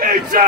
인정!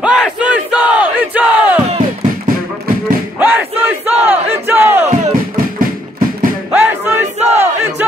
할수 있어! 인정! 할수 있어! 인정! 할수 있어! 인천!